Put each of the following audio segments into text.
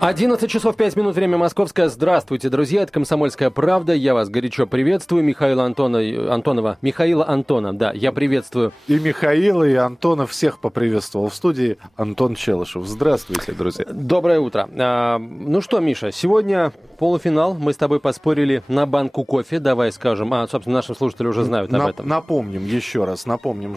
11 часов 5 минут, время московское. Здравствуйте, друзья, это «Комсомольская правда». Я вас горячо приветствую. Михаила Антона, Антонова. Михаила Антона, да, я приветствую. И Михаила, и Антона всех поприветствовал в студии Антон Челышев. Здравствуйте, друзья. Доброе утро. А, ну что, Миша, сегодня полуфинал. Мы с тобой поспорили на банку кофе. Давай скажем. А, собственно, наши слушатели уже знают об этом. Напомним еще раз, напомним,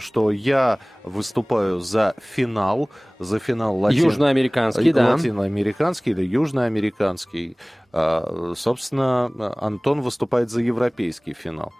что я выступаю за финал за финал латин... южноамериканский, да. латиноамериканский или южноамериканский. А, собственно, Антон выступает за европейский финал.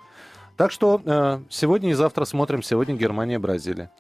Так что э, сегодня и завтра смотрим. Сегодня Германия, Бразилия.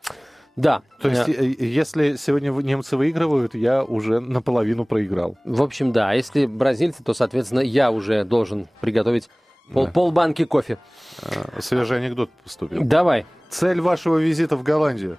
Да. То есть, э, если сегодня немцы выигрывают, я уже наполовину проиграл. В общем, да. А если бразильцы, то, соответственно, я уже должен приготовить пол, да. полбанки кофе. Э, свежий анекдот поступил. Давай. Цель вашего визита в Голландию?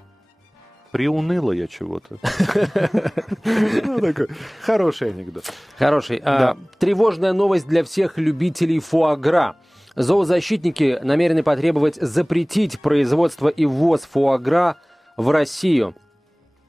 Приуныло я чего-то. Ну, такой хороший анекдот. Хороший. А, тревожная новость для всех любителей фуагра. Зоозащитники намерены потребовать запретить производство и ввоз фуагра в Россию.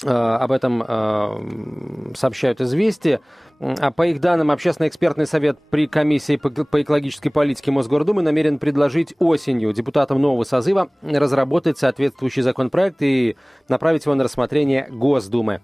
А, об этом а, сообщают «Известия». А по их данным, Общественный экспертный совет при комиссии по экологической политике Мосгордумы намерен предложить осенью депутатам нового созыва разработать соответствующий законопроект и направить его на рассмотрение Госдумы.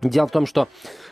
Дело в том, что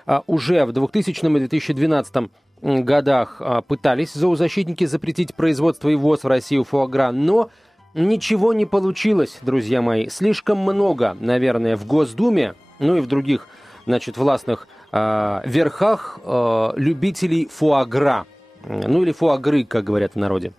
а, уже в 2000 и 2012 годах а, пытались зоозащитники запретить производство и ввоз в Россию фуагра, но ничего не получилось, друзья мои. Слишком много, наверное, в Госдуме, ну и в других, значит, властных э, верхах э, любителей фуагра. Ну или фуагры, как говорят в народе.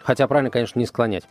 Хотя правильно, конечно, не склонять.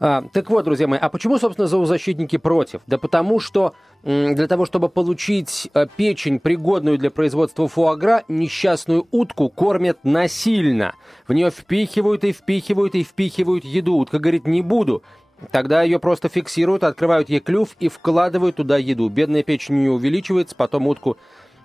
А, так вот, друзья мои, а почему, собственно, зоозащитники против? Да потому что для того, чтобы получить э, печень, пригодную для производства фуагра, несчастную утку кормят насильно. В нее впихивают и впихивают и впихивают еду. Утка говорит, не буду. Тогда ее просто фиксируют, открывают ей клюв и вкладывают туда еду. Бедная печень не увеличивается, потом утку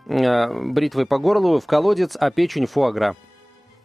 бритвой по горлу в колодец, а печень фуагра.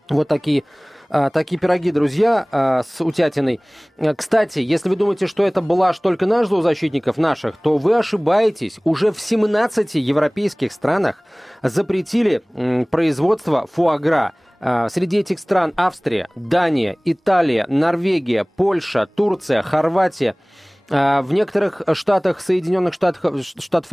Вот такие а, такие пироги, друзья, а, с утятиной. Э, кстати, если вы думаете, что это блажь только наш зоозащитников, наших, то вы ошибаетесь. Уже в 17 европейских странах запретили производство фуагра. А, среди этих стран Австрия, Дания, Италия, Норвегия, Польша, Турция, Хорватия – в некоторых штатах Соединенных Штатов, Штатов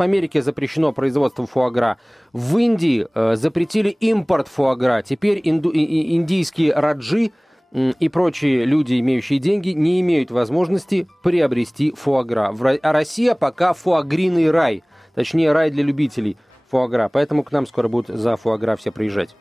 Америки запрещено производство фуагра. В Индии э, запретили импорт фуагра. Теперь инду, индийские раджи и прочие люди, имеющие деньги, не имеют возможности приобрести фуагра. А Россия пока фуагриный рай. Точнее, рай для любителей фуагра. Поэтому к нам скоро будут за фуагра все приезжать.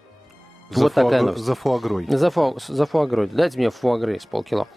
За вот фуаг... такая новость. За фуагрой. За, фу... за фуагрой. Дайте мне фуагры с полкило.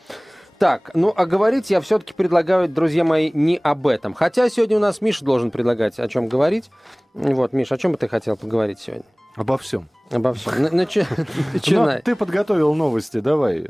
Так, ну а говорить я все-таки предлагаю, друзья мои, не об этом. Хотя сегодня у нас Миша должен предлагать, о чем говорить. Вот, Миша, о чем бы ты хотел поговорить сегодня? Обо всем. Обо всем. Ну, ты подготовил новости, давай.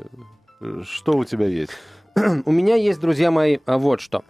Что у тебя есть? У меня есть, друзья мои, вот что.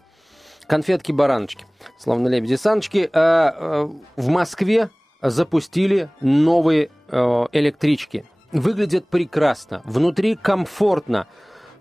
Конфетки-бараночки, словно лебеди-саночки. А, а, в Москве запустили новые э, электрички. Выглядят прекрасно, внутри комфортно,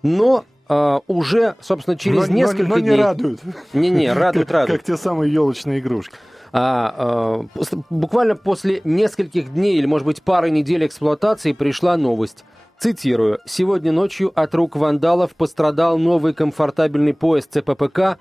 но Uh, уже, собственно, через но, несколько но, но дней... не радуют. Не-не, радуют, радуют. Как те самые елочные игрушки. А, а, буквально после нескольких дней или, может быть, пары недель эксплуатации пришла новость. Цитирую. «Сегодня ночью от рук вандалов пострадал новый комфортабельный поезд ЦППК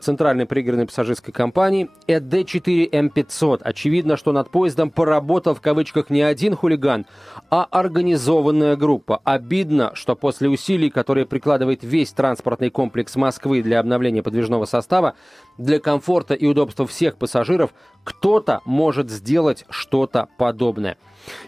центральной пригородной пассажирской компании ЭД-4М500. Очевидно, что над поездом поработал в кавычках не один хулиган, а организованная группа. Обидно, что после усилий, которые прикладывает весь транспортный комплекс Москвы для обновления подвижного состава, для комфорта и удобства всех пассажиров, кто-то может сделать что-то подобное.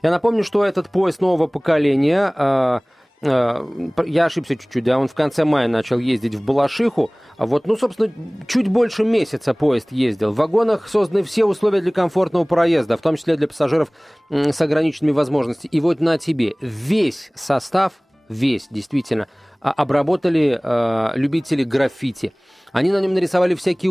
Я напомню, что этот поезд нового поколения э, Э, я ошибся чуть-чуть, да, он в конце мая начал ездить в Балашиху, а вот, ну, собственно, чуть больше месяца поезд ездил. В вагонах созданы все условия для комфортного проезда, в том числе для пассажиров с ограниченными возможностями. И вот на тебе весь состав, весь, действительно, а, обработали э, любители граффити. Они на нем нарисовали всякие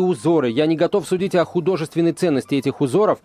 узоры. Я не готов судить о художественной ценности этих узоров,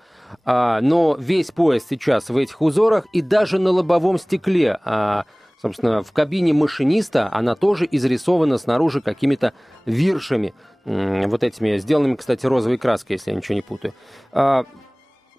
э, но весь поезд сейчас в этих узорах и даже на лобовом стекле э, Собственно, в кабине машиниста она тоже изрисована снаружи какими-то виршами, вот этими, сделанными, кстати, розовой краской, если я ничего не путаю. А,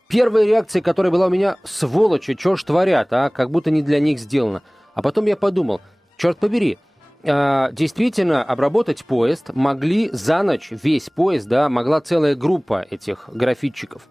первая реакция, которая была у меня, сволочи, что ж творят, а, как будто не для них сделано. А потом я подумал, черт побери, а, действительно обработать поезд могли за ночь, весь поезд, да, могла целая группа этих графитчиков.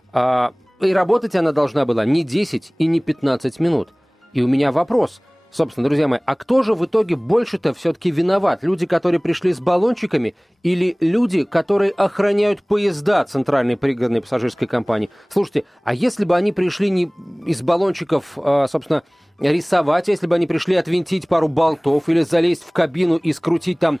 А, и работать она должна была не 10 и не 15 минут. И у меня вопрос – Собственно, друзья мои, а кто же в итоге больше-то все-таки виноват? Люди, которые пришли с баллончиками или люди, которые охраняют поезда Центральной пригородной пассажирской компании? Слушайте, а если бы они пришли не из баллончиков, а, собственно, рисовать, если бы они пришли отвинтить пару болтов или залезть в кабину и скрутить там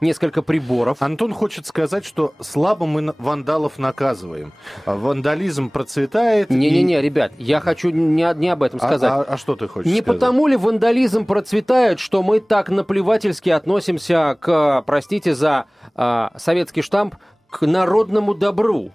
несколько приборов. Антон хочет сказать, что слабо мы вандалов наказываем. А вандализм процветает. Не-не-не, и... ребят, я хочу не, не об этом сказать. А, а, а что ты хочешь Не сказать? потому ли вандализм процветает, что мы так наплевательски относимся к, простите за э, советский штамп, к народному добру?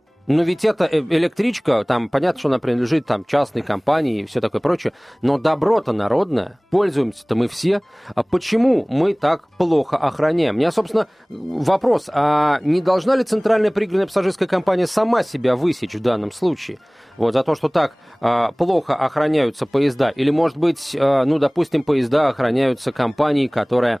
Но ведь это э, электричка, там понятно, что она принадлежит там частной компании и все такое прочее, но добро-то народное, пользуемся-то мы все. А почему мы так плохо охраняем? У меня, собственно, вопрос, а не должна ли Центральная пригородная пассажирская компания сама себя высечь в данном случае? Вот, за то, что так а, плохо охраняются поезда. Или, может быть, а, ну, допустим, поезда охраняются компанией, которая,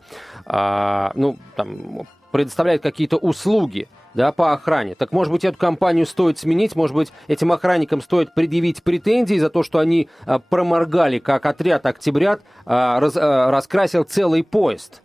а, ну, там, предоставляет какие-то услуги да, по охране. Так, может быть, эту компанию стоит сменить, может быть, этим охранникам стоит предъявить претензии за то, что они а, проморгали, как отряд «Октябрят» а, раз, а, раскрасил целый поезд.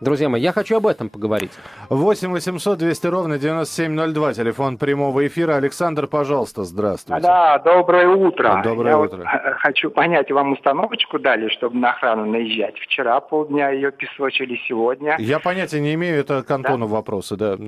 Друзья мои, я хочу об этом поговорить. 8 800 200 ровно 9702, телефон прямого эфира. Александр, пожалуйста, здравствуйте. Да, доброе утро. Доброе я утро. Вот хочу понять, вам установочку дали, чтобы на охрану наезжать? Вчера полдня ее песочили, сегодня. Я понятия не имею, это к Антону да? вопросы, да.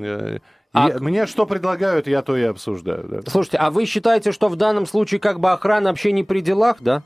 А... Я, мне что предлагают, я то и обсуждаю. Да. Слушайте, а вы считаете, что в данном случае как бы охрана вообще не при делах, да?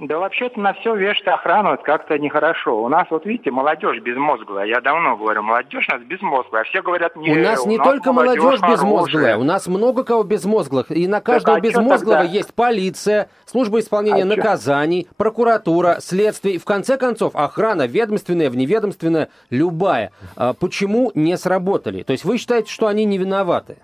Да вообще-то на все вешать охрану, это как-то нехорошо. У нас, вот видите, молодежь безмозглая. Я давно говорю, молодежь у нас безмозглая. Все говорят, не, у нас не у нас только молодежь, безмозглая, у нас много кого безмозглых. И на каждого так, а безмозглого есть полиция, служба исполнения а наказаний, что? прокуратура, следствие. И в конце концов, охрана ведомственная, вневедомственная, любая. А почему не сработали? То есть вы считаете, что они не виноваты?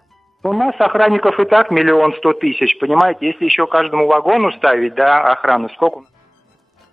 У нас охранников и так миллион сто тысяч, понимаете? Если еще каждому вагону ставить, да, охрану, сколько?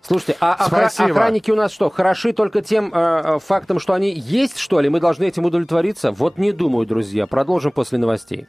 Слушайте, а охра- охранники у нас что, хороши только тем э, э, фактом, что они есть, что ли? Мы должны этим удовлетвориться? Вот не думаю, друзья. Продолжим после новостей.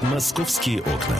Московские окна.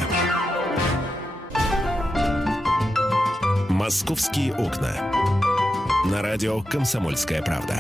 Московские окна. На радио «Комсомольская правда».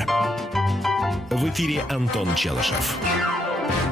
В эфире Антон Челышев.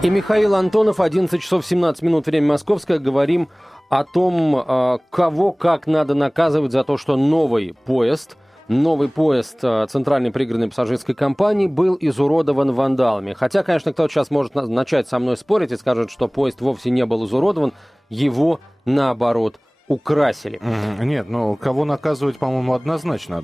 И Михаил Антонов, 11 часов 17 минут, время московское. Говорим о том, а, кого как надо наказывать за то, что новый поезд, новый поезд а, Центральной пригородной пассажирской компании был изуродован вандалами. Хотя, конечно, кто-то сейчас может начать со мной спорить и скажет, что поезд вовсе не был изуродован, его, наоборот, украсили. Нет, ну, кого наказывать, по-моему, однозначно.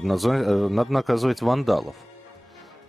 Э, надо наказывать вандалов.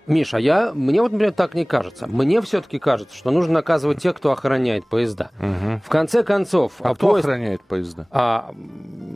Миша, я, мне вот, например, так не кажется. Мне все-таки кажется, что нужно наказывать тех, кто охраняет поезда. Угу. В конце концов... А, а кто поезд, охраняет поезда? А,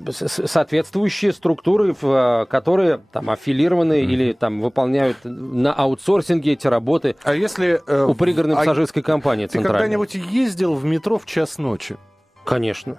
соответствующие структуры, в, которые там аффилированы угу. или там выполняют на аутсорсинге эти работы а если, э, у пригородной а пассажирской компании Ты когда-нибудь ездил в метро в час ночи? Конечно.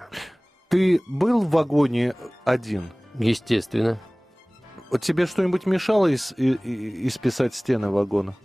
Ты был в вагоне один? Естественно. Тебе что-нибудь мешало ис- исписать стены вагона?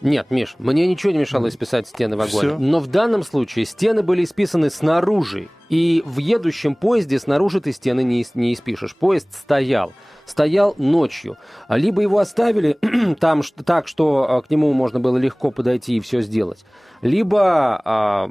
Нет, Миш, мне ничего не мешало исписать стены вагона. Все? Но в данном случае стены были исписаны снаружи. И в едущем поезде снаружи ты стены не, не испишешь. Поезд стоял. Стоял ночью. Либо его оставили там так, что а, к нему можно было легко подойти и все сделать либо а,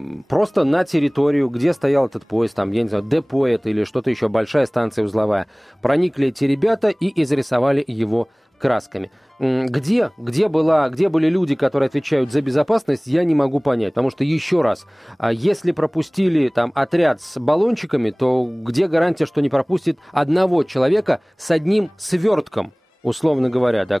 просто на территорию, где стоял этот поезд, там, я не знаю, депо это или что-то еще, большая станция узловая, проникли эти ребята и изрисовали его красками. Где, где, была, где были люди, которые отвечают за безопасность, я не могу понять. Потому что, еще раз, а если пропустили там отряд с баллончиками, то где гарантия, что не пропустит одного человека с одним свертком? Условно говоря, да,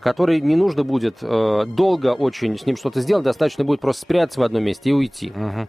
который не нужно будет э, долго очень с ним что-то сделать, достаточно будет просто спрятаться в одном месте и уйти. Угу.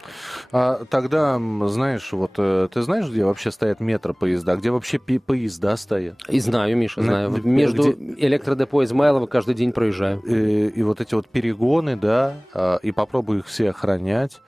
А тогда, знаешь, вот э, ты знаешь, где вообще стоят метро-поезда, где вообще поезда стоят? И знаю, Миша, знаю. На, Между где... электродепо Измайлова каждый день проезжаю. И, и вот эти вот перегоны, да, а, и попробую их все охранять.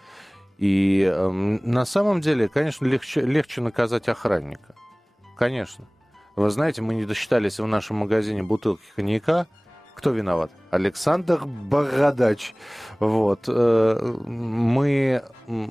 И э, на самом деле, конечно, легче, легче наказать охранника. Конечно. Вы знаете, мы не досчитались в нашем магазине бутылки коньяка. Кто виноват? Александр Бородач. Вот. Э, мы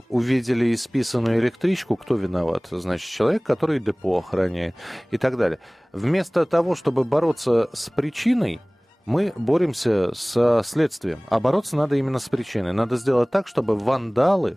увидели исписанную электричку. Кто виноват? Значит, человек, который депо охраняет и так далее. Вместо того, чтобы бороться с причиной, мы боремся со следствием. А бороться надо именно с причиной. Надо сделать так, чтобы вандалы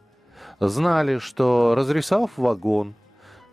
знали, что разрисовав вагон,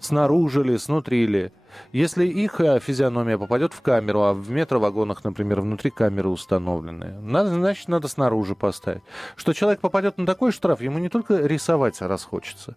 снаружи ли, снутри ли, если их э, физиономия попадет в камеру, а в метровагонах, например, внутри камеры установлены, надо, значит, надо снаружи поставить. Что человек попадет на такой штраф, ему не только рисовать расхочется,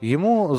ему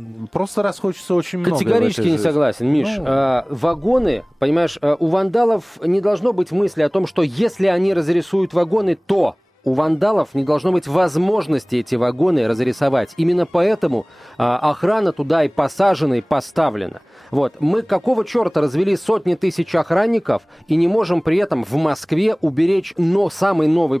просто расхочется очень много. Категорически не согласен, Миш. Ну... А, вагоны, понимаешь, а, у вандалов не должно быть мысли о том, что если они разрисуют вагоны, то у вандалов не должно быть возможности эти вагоны разрисовать. Именно поэтому а, охрана туда и посажена, и поставлена. Вот. Мы какого черта развели сотни тысяч охранников и не можем при этом в Москве уберечь но самый новый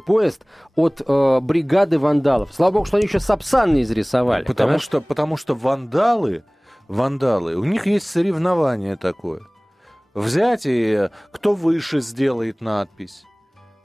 поезд от э, бригады вандалов. Слава богу, что они еще Сапсан не изрисовали. Потому что, потому что вандалы, вандалы, у них есть соревнование такое. Взять и кто выше сделает надпись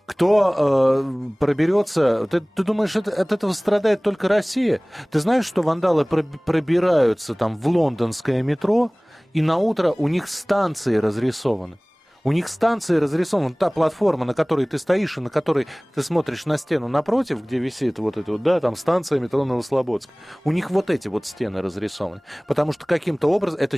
кто э, проберется... Ты, ты думаешь, это, от этого страдает только Россия? Ты знаешь, что вандалы пробираются там в лондонское метро, и на утро у них станции разрисованы? У них станции разрисованы. Та платформа, на которой ты стоишь, и на которой ты смотришь на стену напротив, где висит вот это вот, да, там станция метро Новослободск. У них вот эти вот стены разрисованы. Потому что каким-то образом это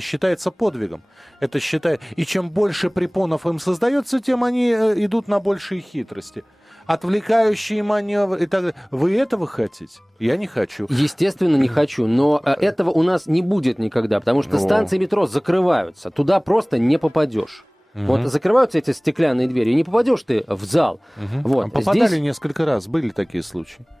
считается подвигом. Это считает... И чем больше препонов им создается, тем они э, идут на большие хитрости отвлекающие маневры и так далее. Вы этого хотите? Я не хочу. Естественно, не хочу, но э, этого у нас не будет никогда, потому что но... станции метро закрываются, туда просто не попадешь. Угу. Вот закрываются эти стеклянные двери, и не попадешь ты в зал. Угу. Вот. А попадали Здесь... несколько раз, были такие случаи.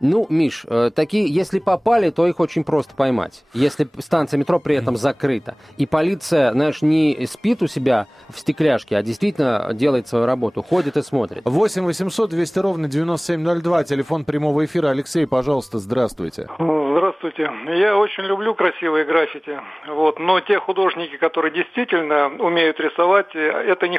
Ну, Миш, э, такие, если попали, то их очень просто поймать. Если станция метро при этом закрыта. И полиция, знаешь, не спит у себя в стекляшке, а действительно делает свою работу, ходит и смотрит. 8 800 200 ровно 9702, телефон прямого эфира. Алексей, пожалуйста, здравствуйте. Здравствуйте. Я очень люблю красивые граффити. Вот, но те художники, которые действительно умеют рисовать, это не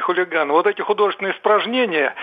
хулиганы. Вот эти художественные испражнения,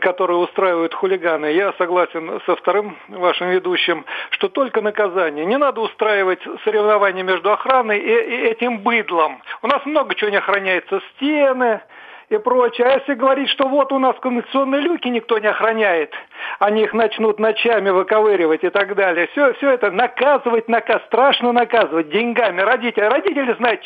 которые устраивают хулиганы, я согласен со вторым вашим ведущим, что только наказание. Не надо устраивать соревнования между охраной и, и этим быдлом. У нас много чего не охраняется. Стены, и прочее. А если говорить, что вот у нас коммуникационные люки никто не охраняет, они их начнут ночами выковыривать и так далее, все, все это наказывать, наказ, страшно наказывать деньгами. Родители, родители знают,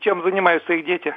чем занимаются их дети.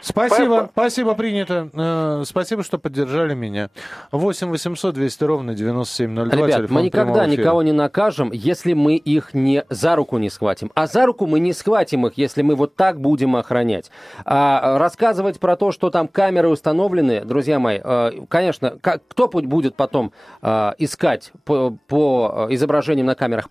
Спасибо, спасибо, принято. Э, спасибо, что поддержали меня. 8 800 200 ровно 9702. Ребят, мы никогда никого не накажем, если мы их не за руку не схватим. А за руку мы не схватим их, если мы вот так будем охранять. А рассказывать про то, что там камеры установлены, друзья мои, э, конечно, кто будет потом э, искать по, по изображениям на камерах?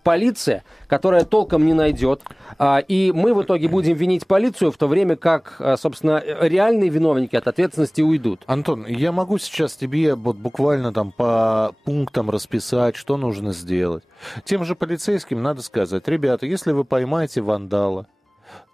Полиция, которая толком не найдет. А, и мы в итоге будем винить полицию, в то время как, собственно, реальные виновники от ответственности уйдут. Антон, я могу сейчас тебе вот буквально там по пунктам расписать, что нужно сделать. Тем же полицейским надо сказать, ребята, если вы поймаете вандала,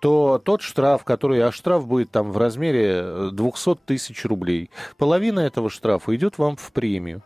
то тот штраф, который, а штраф будет там в размере 200 э, тысяч рублей, половина этого штрафа идет вам в премию.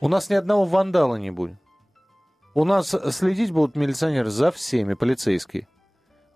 У нас ни одного вандала не будет. У нас следить будут милиционеры за всеми, полицейские.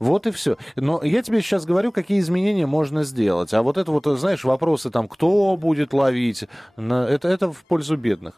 Вот и все. Но я тебе сейчас говорю, какие изменения можно сделать. А вот это вот, знаешь, вопросы там, кто будет ловить, это, это в пользу бедных.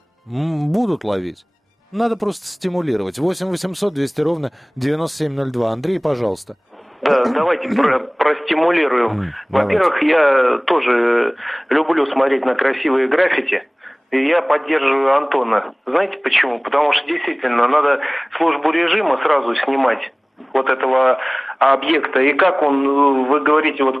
Будут ловить. Надо просто стимулировать. 8 800 200 ровно 9702. Андрей, пожалуйста. Да, давайте про, простимулируем. Во-первых, я тоже люблю смотреть на красивые граффити. И я поддерживаю Антона. Знаете почему? Потому что действительно надо службу режима сразу снимать вот этого объекта. И как он, вы говорите, вот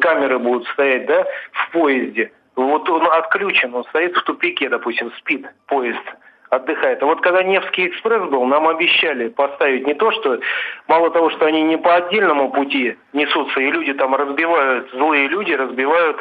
камеры будут стоять, да, в поезде. Вот он отключен, он стоит в тупике, допустим, спит поезд отдыхает. А вот когда Невский экспресс был, нам обещали поставить не то, что мало того, что они не по отдельному пути несутся, и люди там разбивают, злые люди разбивают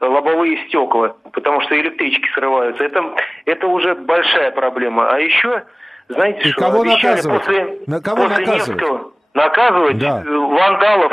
лобовые стекла, потому что электрички срываются. Это, это уже большая проблема. А еще, знаете, и что кого обещали наказывать? после, На кого после наказывать? Невского наказывать Да. э, вандалов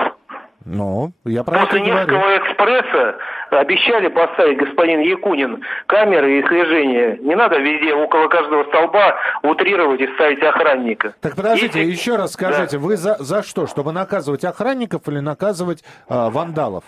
Ну, я про После говорю. Невского экспресса обещали поставить, господин Якунин, камеры и слежения. Не надо везде, около каждого столба утрировать и ставить охранника. Так подождите, Если- еще раз скажите, вы за, за что? Чтобы наказывать охранников или наказывать а, вандалов?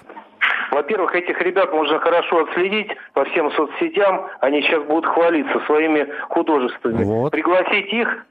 Во-первых, этих ребят можно хорошо отследить по всем соцсетям. Они сейчас будут хвалиться своими художествами. Вот. Пригласить их,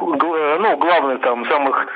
ну, главное там, самых,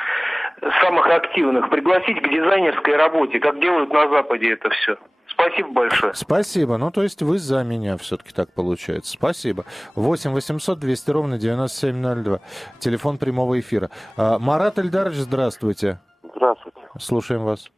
самых активных, пригласить к дизайнерской работе, как делают на Западе это все. Спасибо большое. Спасибо. Ну, то есть вы за меня все-таки так получается. Спасибо. 8 800 200 ровно 9702. Телефон прямого эфира. А, Марат Эльдарович, здравствуйте. Здравствуйте. Слушаем вас.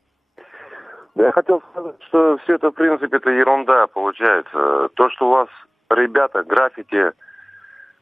Да я хотел сказать, что все это, в принципе, это ерунда получается. То, что у вас ребята, граффити...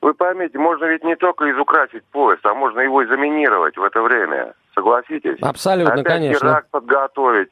Вы поймите, можно ведь не только изукрасить поезд, а можно его и заминировать в это время. Согласитесь? Абсолютно, Опять конечно. теракт подготовить.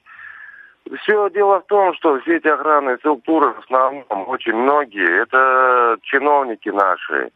Все дело в том, что все эти охранные структуры, в основном, очень многие, это чиновники наши.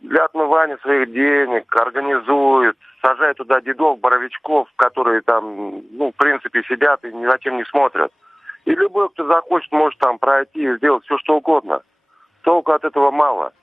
Для отмывания своих денег организуют, сажают туда дедов, боровичков, которые там, ну, в принципе, сидят и ни за чем не смотрят. И любой, кто захочет, может там пройти и сделать все, что угодно. Толку от этого мало.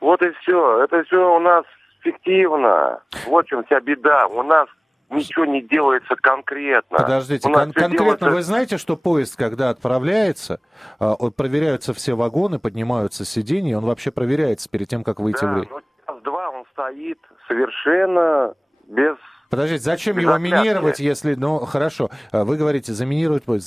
Вот и все. Это все у нас фиктивно. Вот в чем вся беда. У нас ничего не делается конкретно. Подождите, кон- конкретно делается- вы знаете, что поезд, когда отправляется, а, проверяются все вагоны, поднимаются сиденья, он вообще проверяется перед тем, как выйти в Да, рейс? ну, час-два он стоит совершенно без... Подождите, зачем Без его оглядки. минировать, если... Ну, хорошо, а вы говорите, заминировать поезд.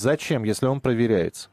Зачем, если он проверяется?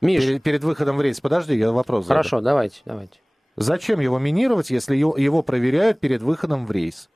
Миш, Перед, перед выходом в рейс. Подожди, я вопрос задам. хорошо, давайте, давайте. Зачем его минировать, если его, проверяют перед выходом в рейс?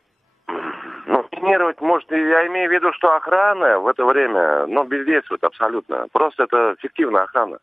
Ну, минировать, может, я имею в виду, что охрана в это время, ну, бездействует абсолютно. Просто это фиктивная охрана.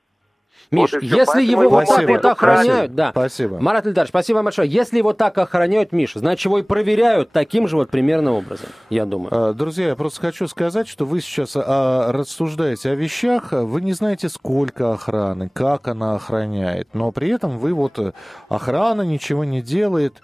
Миш, Вот если Поэтому его вот так вот охраняют, спасибо, да. спасибо. Марат Ильдарович, спасибо вам большое. Если его так охраняют, Миш, значит, его и проверяют таким же вот примерно образом, я думаю. А, Друзья, я просто хочу сказать, что вы сейчас а, рассуждаете о вещах, вы не знаете, сколько охраны, как она охраняет, но при этом вы вот э, охрана ничего не делает.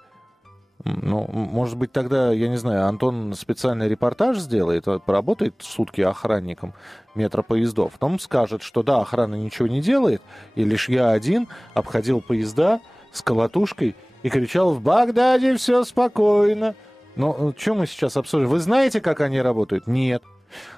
Ну, может быть, тогда, я не знаю, Антон специальный репортаж сделает, а, поработает сутки охранником метропоездов, потом скажет, что да, охрана ничего не делает, и лишь я один обходил поезда с колотушкой и кричал «В Багдаде все спокойно». Но что мы сейчас обсуждаем? Вы знаете, как они работают? Нет.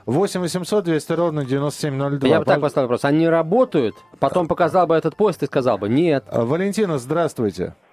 8 800 200 ровно 9702. я бы так поставил вопрос. Они работают, потом показал бы этот поезд и сказал бы нет. А, Валентина, здравствуйте. Здравствуйте.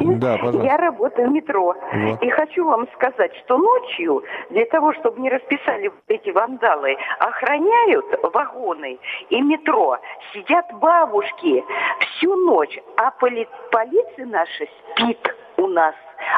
Да, пожалуйста. Я работаю в метро. Вот. И хочу вам сказать, что ночью, для того, чтобы не расписали эти вандалы, охраняют вагоны и метро. Сидят бабушки всю ночь, а поли- полиция наша спит у нас.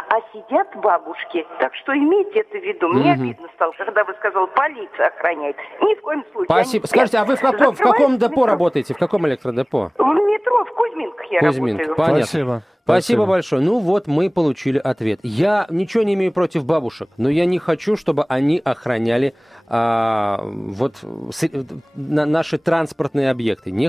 А сидят бабушки. Так что имейте это в виду. Мне Мгм. обидно стало, когда вы сказал, полиция охраняет. Ни в коем случае. они Спасибо. спят. Скажите, а вы в каком, в каком депо метро. работаете? В каком электродепо? В метро, в Кузьминках я Кузьминка. работаю. Понятно. Спасибо. Спасибо большое. Ну вот мы получили ответ. Я ничего не имею против бабушек, но я не хочу, чтобы они охраняли а, вот с- на- наши транспортные объекты. Не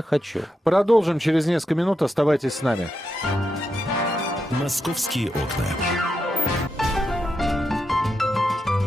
хочу. Продолжим через несколько минут. Оставайтесь с нами. Московские окна.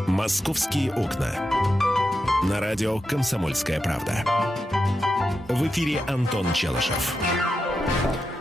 Московские окна. На радио «Комсомольская правда». В эфире Антон Челышев.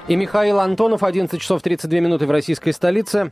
И Михаил Антонов, 11 часов 32 минуты в российской столице.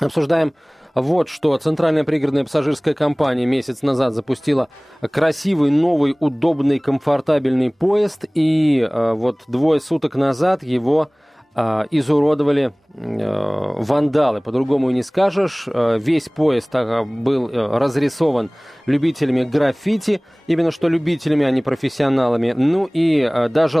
Обсуждаем вот что. Центральная пригородная пассажирская компания месяц назад запустила красивый, новый, удобный, комфортабельный поезд. И э, вот двое суток назад его изуродовали э, вандалы. По-другому и не скажешь. Э, весь поезд э, был разрисован любителями граффити. Именно что любителями, а не профессионалами. Ну и даже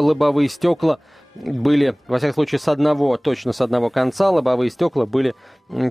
лобовые стекла были, во всяком случае, с одного, точно с одного конца, лобовые стекла были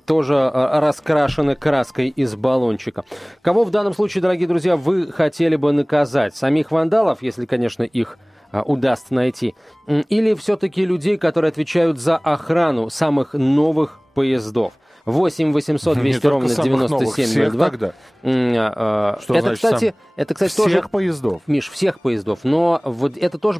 тоже раскрашены краской из баллончика. Кого в данном случае, дорогие друзья, вы хотели бы наказать? Самих вандалов, если, конечно, их а, удастся найти. Или все-таки людей, которые отвечают за охрану самых новых поездов. 8 800 200 ровно 9702. Тогда. А, Что это, значит, кстати, это, кстати, всех тоже... поездов. Миш, всех поездов. Но вот это тоже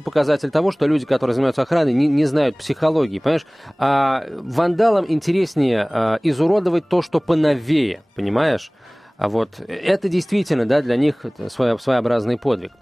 показатель того, что люди, которые занимаются охраной, не, не знают психологии. Понимаешь? А вандалам интереснее а, изуродовать то, что поновее. Понимаешь? А вот это действительно, да, для них своеобразный подвиг.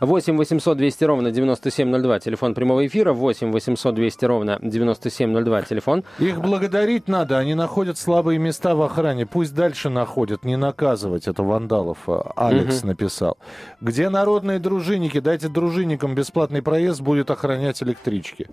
8 800 200 ровно 9702, телефон прямого эфира, 8 800 200 ровно 9702, телефон. Их благодарить надо, они находят слабые места в охране, пусть дальше находят, не наказывать, это Вандалов а, Алекс угу. написал. Где народные дружинники, дайте дружинникам бесплатный проезд, будет охранять электрички.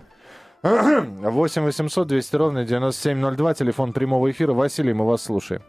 8 800 200 ровно 9702, телефон прямого эфира. Василий, мы вас слушаем.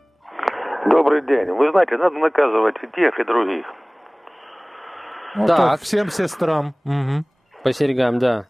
Добрый день. Вы знаете, надо наказывать и тех, и других. Вот так. так. Всем сестрам. Угу. По серьгам, да.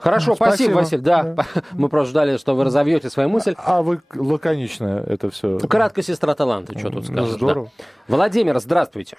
Хорошо, спасибо, спасибо Василий. Да, да, мы просто ждали, что вы разовьете свою мысль. А вы лаконично это все. Кратко сестра таланта, что тут скажешь. Здорово. Да. Владимир, здравствуйте.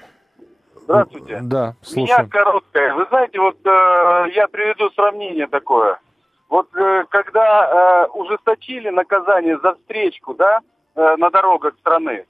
Здравствуйте. Да, слушаю. Меня короткая. Вы знаете, вот э, я приведу сравнение такое. Вот э, когда э, ужесточили наказание за встречку, да, э, на дорогах страны,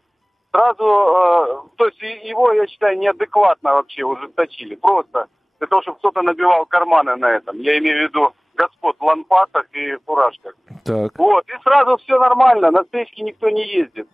сразу, э, то есть его, я считаю, неадекватно вообще ужесточили. Просто для того, чтобы кто-то набивал карманы на этом. Я имею в виду господ в лампасах и фуражках. Так. Вот, и сразу все нормально, на встречке никто не ездит.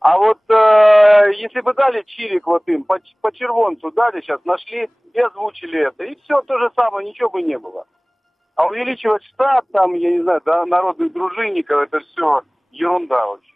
А вот э, если бы дали чирик вот им, по, по червонцу дали, сейчас нашли и озвучили это, и все то же самое, ничего бы не было. А увеличивать штат, там, я не знаю, да, народных дружинников, это все ерунда вообще.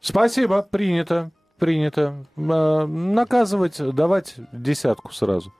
Спасибо, принято принято э, наказывать, давать десятку сразу.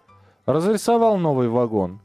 Разрисовал новый вагон.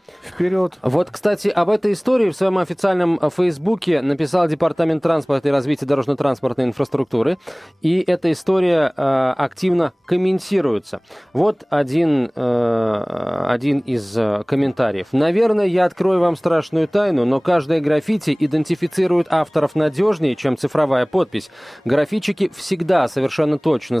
Вперед. Вот, кстати, об этой истории в своем официальном э, фейсбуке написал Департамент транспорта и развития дорожно-транспортной инфраструктуры. И эта история э, активно комментируется. Вот один, э, один из э, комментариев. Наверное, я открою вам страшную тайну, но каждое граффити идентифицирует авторов надежнее, чем цифровая подпись. Графичики всегда совершенно точно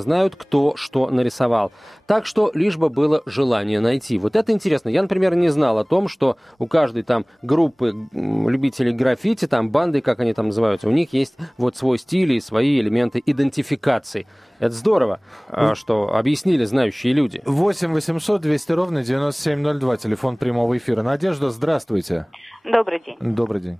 знают, кто что нарисовал. Так что лишь бы было желание найти. Вот это интересно. Я, например, не знал о том, что у каждой там группы любителей граффити, там банды, как они там называются, у них есть вот свой стиль и свои элементы идентификации. Это здорово, а, что объяснили знающие люди. 8 800 200 ровно 9702, телефон прямого эфира. Надежда, здравствуйте. Добрый день. Добрый день.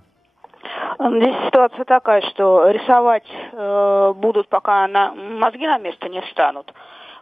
Здесь ситуация такая, что рисовать э, будут, пока на, мозги на место не встанут.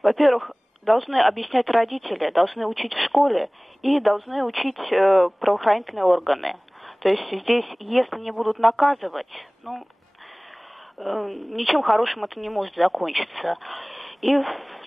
Во-первых, должны объяснять родители, должны учить в школе и должны учить э, правоохранительные органы. То есть здесь, если не будут наказывать, ну, э, ничем хорошим это не может закончиться. И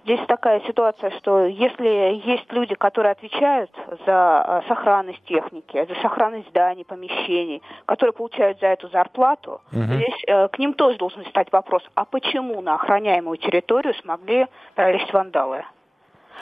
здесь такая ситуация, что если есть люди, которые отвечают за э, сохранность техники, за сохранность зданий, помещений, которые получают за эту зарплату, угу. здесь э, к ним тоже должен стать вопрос, а почему на охраняемую территорию смогли пролезть вандалы?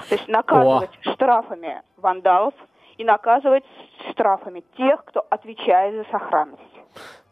То есть наказывать О. штрафами вандалов и наказывать штрафами тех, кто отвечает за сохранность.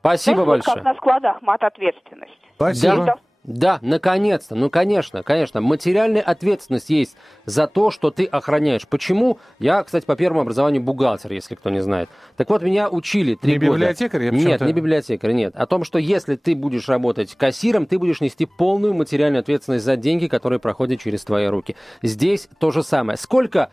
Спасибо Это большое. как на складах мат-ответственность. Спасибо. Да. Наконец-то, ну конечно, конечно. Материальная ответственность есть за то, что ты охраняешь. Почему? Я, кстати, по первому образованию бухгалтер, если кто не знает. Так вот, меня учили три года. Не библиотекарь? Я нет, не библиотекарь, нет. О том, что если ты будешь работать кассиром, ты будешь нести полную материальную ответственность за деньги, которые проходят через твои руки. Здесь то же самое. Сколько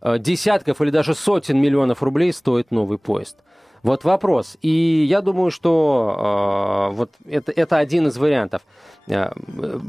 э, десятков или даже сотен миллионов рублей стоит новый поезд? Вот вопрос. И я думаю, что э, вот это, это один из вариантов. Э,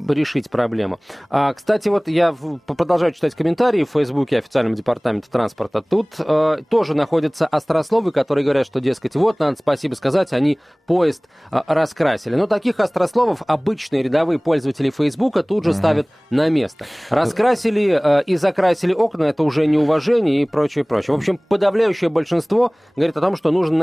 решить проблему. А, кстати, вот я продолжаю читать комментарии в Фейсбуке официального департамента транспорта. Тут э, тоже находятся острословы, которые говорят, что, дескать, вот, надо спасибо сказать, они поезд э, раскрасили. Но таких острословов обычные рядовые пользователи Фейсбука тут же угу. ставят на место. Раскрасили э, и закрасили окна, это уже неуважение и прочее, прочее. В общем, подавляющее большинство говорит о том, что нужно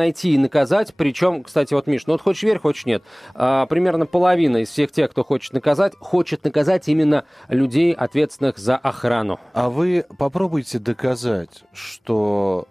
найти и наказать. Причем, кстати, вот, Миш, ну вот хочешь верь, хочешь нет. А, примерно половина из всех тех, кто хочет наказать, хочет наказать именно людей, ответственных за охрану. А вы попробуйте доказать, что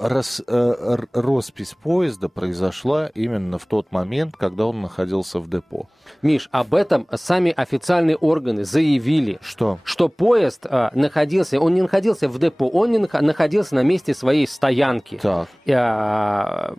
рас, э, роспись поезда произошла именно в тот момент, когда он находился в депо. Миш, об этом сами официальные органы заявили. Что? Что поезд а, находился, он не находился в депо, он не нах- находился на месте своей стоянки. Так. А,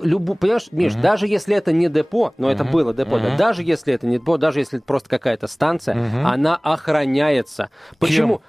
любу- понимаешь, Миш, даже если это не депо, но это было депо, да, даже если это не депо, даже если это просто какая-то станция, она охраняется. Почему? М,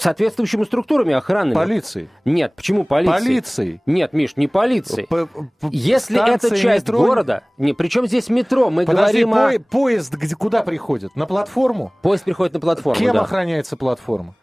Соответствующими структурами охраны. Полицией. Нет, почему полицией? Полицией. Нет, Миш, не полицией. П- Если это часть метро- города, не, причем здесь метро, мы Подожди, говорим о... пое- поезд где, куда приходит? На платформу? Поезд приходит на платформу, Кем да. охраняется платформа?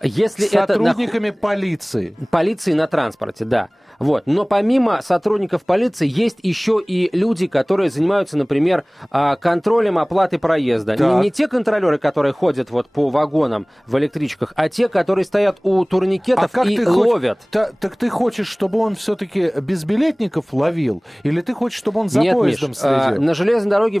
Если это Сотрудниками полиции. полиции на транспорте, да. Вот. Но помимо сотрудников полиции есть еще и люди, которые занимаются, например, а, контролем оплаты проезда. Так. Не, не те контролеры, которые ходят вот по вагонам в электричках, а те, которые стоят у турникетов и А ты хоч- ловят. Та- так ты хочешь, чтобы он все-таки безбилетников ловил? Или ты хочешь, чтобы он за Нет, поездом Миш, а, следил? на железной дороге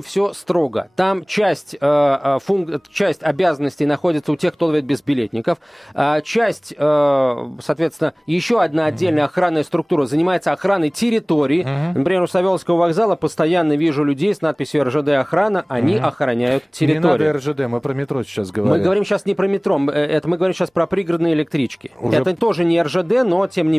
все строго. Там часть, э, э, функ- часть обязанностей находится у тех, кто ловит безбилетников. А часть, э, соответственно, еще одна отдельная охранная структура занимается охраной территории. Например, у Савеловского вокзала постоянно вижу людей с надписью РЖД охрана, они охраняют Не надо территорию. РЖД, мы про метро сейчас говорим. Мы говорим сейчас не про метро, э, это мы говорим сейчас про пригородные электрички. Уже- Это тоже не РЖД, но тем не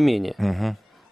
менее.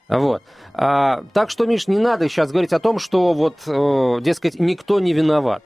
Вот. А, так что, Миш, не надо сейчас говорить о том, что вот, э, дескать, никто не виноват.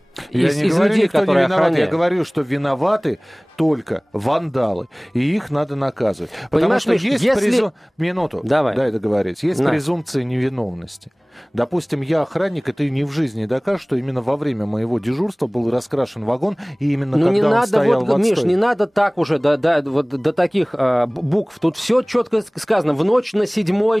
Я Из- не из говорю, людей, никто не которые виноват. Я говорю, что виноваты только вандалы, и их надо наказывать. Потому Понимаешь, что Миш, есть если- презум- Минуту, Давай. дай договорить. Есть На. презумпция невиновности. Допустим, я охранник, и ты ни в жизни не докажешь, что именно во время моего дежурства был раскрашен вагон, и именно Ну когда не он надо, стоял вот, в Миш, не надо так уже до, до, вот, до таких а, букв. Тут все четко сказано. В ночь на седьмое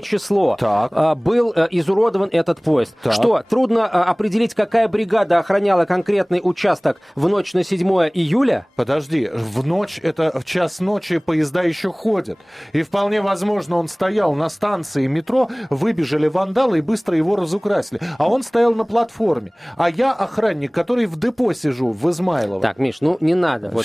число Так. а, был а, изуродован этот поезд. Так. Что, трудно а, определить, какая бригада охраняла конкретный участок в ночь на 7 июля? Подожди, в ночь, это в час ночи поезда еще ходят. И вполне возможно, он стоял на станции метро, выбежали вандалы и быстро его разукрасили. А он стоял на платформе. А я охранник, который в депо сижу, в Измайлово. Так, Миш, ну не надо. Вот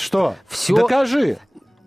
Что? Все, Докажи.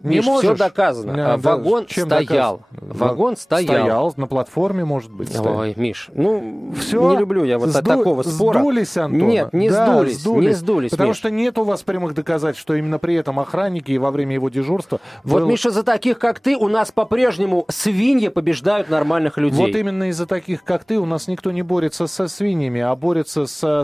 Не Миш, все доказано. Да, А, да, Вагон чем стоял. доказано? Вагон стоял. Стоял, на платформе, может быть, стоял. Ой, Миш, ну, Всё? не люблю я вот Сду- такого спора. Сдулись, Антон? Нет, не Да, сдулись, не сдулись, Потому Миш. что нет у вас прямых доказательств, что именно при этом охранники и во время его дежурства... Вот, был- Миша, за таких, как ты, у нас по-прежнему свиньи побеждают нормальных людей. Вот именно из-за таких, как ты, у нас никто не борется со свиньями, а борется со,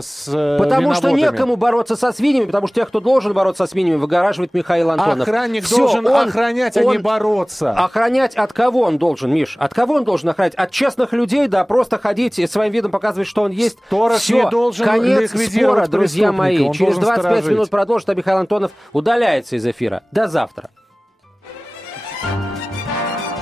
с э, Потому что некому бороться со свиньями, потому что тех, кто должен бороться со свиньями, выгораживает Михаил Антонов. Охранник Всё, должен он- охранять, а не он- бороться. Охранять от кого он должен, Миш? От кого он должен охранять? От честных людей, да, просто ходить и своим видом показывать, что он есть. Сторож Всё, не должен конец спора, друзья мои. он Через должен 25 сторожить. минут продолжит, а Михаил Антонов удаляется из эфира. До завтра.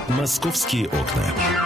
«Московские окна».